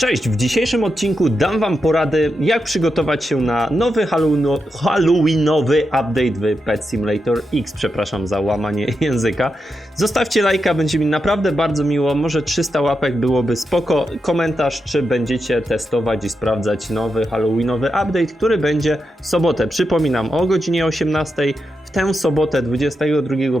Cześć, w dzisiejszym odcinku dam Wam porady, jak przygotować się na nowy Halloweeno- Halloweenowy update w Pet Simulator X. Przepraszam za łamanie języka. Zostawcie lajka, będzie mi naprawdę bardzo miło. Może 300 łapek byłoby spoko. Komentarz, czy będziecie testować i sprawdzać nowy Halloweenowy update, który będzie w sobotę. Przypominam, o godzinie 18 w tę sobotę 22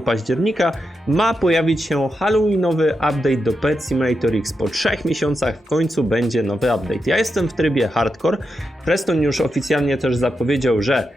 października ma pojawić się Halloweenowy update do Pet Simulator X. Po trzech miesiącach w końcu będzie nowy update. Ja jestem w trybie hardcore. Preston już oficjalnie też zapowiedział, że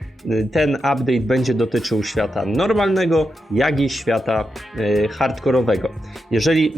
ten update będzie dotyczył świata normalnego, jak i świata y, hardkorowego. Jeżeli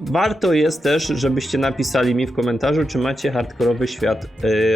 warto jest też, żebyście napisali mi w komentarzu, czy macie hardkorowy świat y,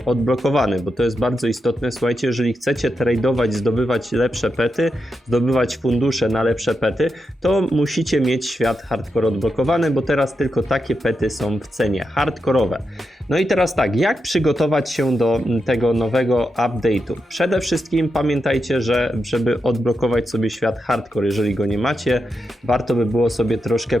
odblokowany, bo to jest bardzo istotne. Słuchajcie, jeżeli chcecie tradować, zdobywać lepsze pety, zdobywać fundusze na lepsze pety, to musicie mieć świat hardcore odblokowany, bo teraz tylko takie pety są w cenie hardkorowe. No i teraz tak, jak przygotować się do mm, tego nowego update'u? Przede wszystkim pamiętajcie, że żeby odblokować sobie świat hardcore, jeżeli go nie macie, warto by było sobie troszkę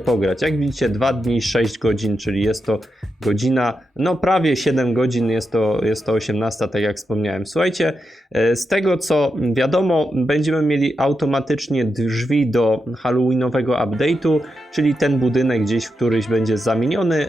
pograć. Jak widzicie, 2 dni, 6 godzin, czyli jest to godzina, no prawie 7 godzin, jest to, jest to 18, tak jak wspomniałem. Słuchajcie, e, z tego co wiadomo, będziemy mieli automatycznie drzwi do Halloweenowego update'u, czyli ten budynek gdzieś w któryś będzie zamieniony.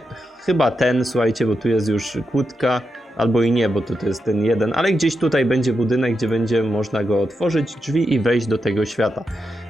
Chyba ten, słuchajcie, bo tu jest już kłódka, albo i nie, bo to, to jest ten jeden, ale gdzieś tutaj będzie budynek, gdzie będzie można go otworzyć, drzwi i wejść do tego świata.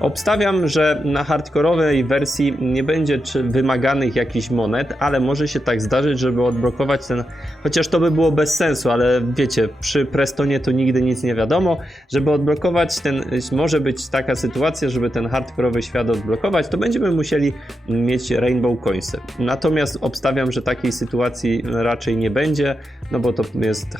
Obstawiam, że na hardkorowej wersji nie będzie czy wymaganych jakichś monet, ale może się tak zdarzyć, żeby odblokować ten, chociaż to by było bez sensu, ale wiecie, przy Prestonie to nigdy nic nie wiadomo, żeby odblokować ten, może być taka sytuacja, żeby ten hardkorowy świat odblokować, to będziemy musieli mieć Rainbow Coinsy. Natomiast obstawiam, że takiej sytuacji raczej nie będzie, no bo to jest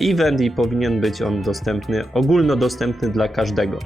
event i powinien być on dostępny, ogólnodostępny dla każdego.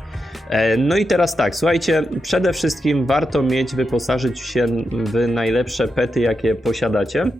E, No i teraz tak, słuchajcie, przede wszystkim warto mieć, wyposażyć się w najlepsze pety, jakie posiadacie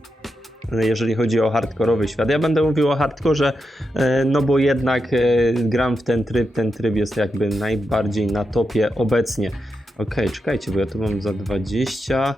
jeżeli chodzi o hardkorowy świat. Ja będę mówił o hardkorze, e, no bo jednak e, gram w ten tryb, ten tryb jest jakby najbardziej na topie obecnie. Okej, czekajcie, bo ja tu mam za 20.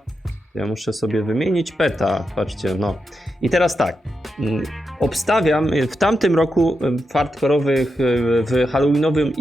Ja muszę sobie wymienić peta, patrzcie, no. I teraz tak, mm, obstawiam, y, w tamtym roku y, w hardkorowych, y, w halloweenowym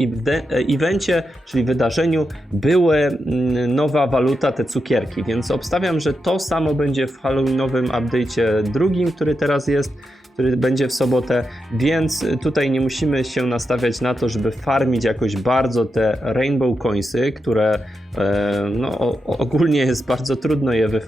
evencie, czyli wydarzeniu, były mm, nowa waluta, te cukierki, więc obstawiam, że to samo będzie w halloweenowym update'cie drugim, który teraz jest, który będzie w sobotę, więc tutaj nie musimy się nastawiać na to, żeby farmić jakoś bardzo te rainbow coinsy, które e, no, ogólnie jest bardzo trudno je wyfarmić.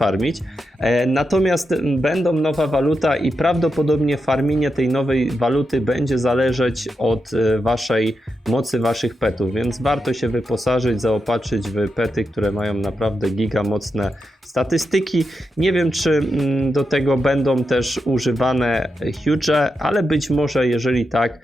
E, natomiast będą nowa waluta i prawdopodobnie farmienie tej nowej waluty będzie zależeć od e, waszej mocy waszych petów, więc warto się wyposażyć, zaopatrzyć w pety, które mają naprawdę giga mocne statystyki. Nie wiem, czy mm, do tego będą też używane huge, ale być może jeżeli tak,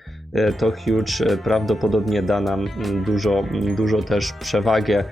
to huge e, prawdopodobnie da nam mm, dużo, mm, dużo też przewagę.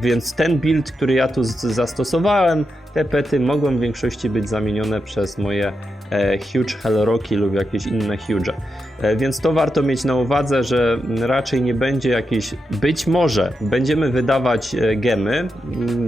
Więc ten build, który ja tu zastosowałem, te pety mogą w większości być zamienione przez moje e, huge Hellrocki lub jakieś inne huge. E, więc to warto mieć na uwadze, że mm, raczej nie będzie jakieś, być może będziemy wydawać e, gemy,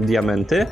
diamenty, e,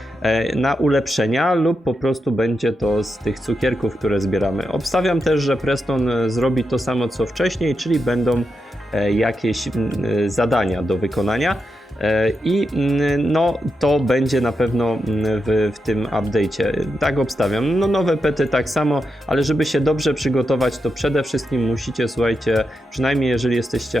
na ulepszenia lub po prostu będzie to z tych cukierków, które zbieramy. Obstawiam też, że Preston e, zrobi to samo co wcześniej, czyli będą e, jakieś mm, e, zadania do wykonania. E, I mm, no, to będzie na pewno mm, w, w tym update'cie. Tak obstawiam. No, nowe pety tak samo, ale żeby się dobrze przygotować, to przede wszystkim musicie, słuchajcie, przynajmniej jeżeli jesteście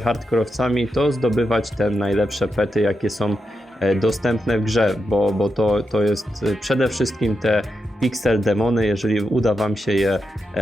hardkorowcami, to zdobywać te najlepsze pety, jakie są e, dostępne w grze, bo, bo to, to jest e, przede wszystkim te pixel demony, jeżeli uda wam się je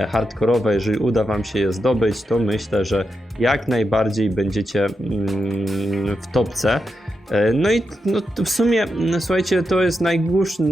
hardkorowe, jeżeli uda wam się je zdobyć, to myślę, że jak najbardziej będziecie mm, w topce. E, No i no, w sumie, no, słuchajcie, to jest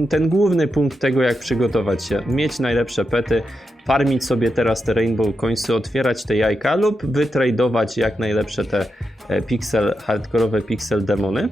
ten główny punkt tego, jak przygotować się. Mieć najlepsze pety, farmić sobie teraz te Rainbow Coinsy, otwierać te jajka lub wytradować jak najlepsze te e, pixel, hardkorowe pixel demony.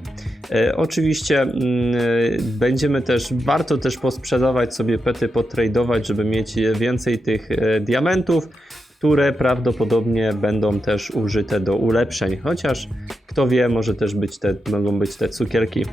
E, oczywiście mm, e, będziemy też, warto też posprzedawać sobie pety, potradować, żeby mieć więcej tych e, diamentów, które prawdopodobnie będą też użyte do ulepszeń, chociaż kto wie, może też być te, mogą być te cukierki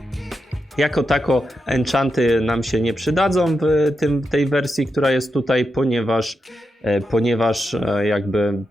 Jako tako enchanty nam się nie przydadzą w tym, tej wersji, która jest tutaj, ponieważ, e, ponieważ e, jakby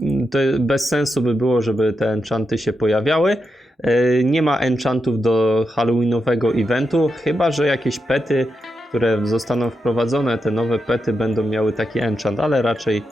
mm, bez sensu by było, żeby te enchanty się pojawiały. E, Nie ma enchantów do halloweenowego eventu, chyba że jakieś pety, które zostaną wprowadzone, te nowe pety będą miały taki enchant, ale raczej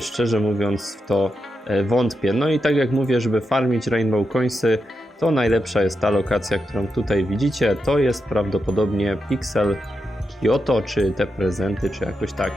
szczerze mówiąc w to e, wątpię. No i tak jak mówię, żeby farmić Rainbow Coinsy, to najlepsza jest ta lokacja, którą tutaj widzicie. To jest prawdopodobnie Pixel Kyoto, czy te prezenty, czy jakoś tak.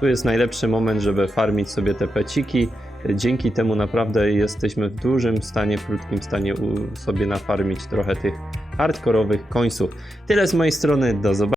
Tu jest najlepszy moment, żeby farmić sobie te peciki. Dzięki temu naprawdę jesteśmy w dużym stanie, w krótkim stanie sobie nafarmić trochę tych hardkorowych końców. Tyle z mojej strony, do zobaczenia.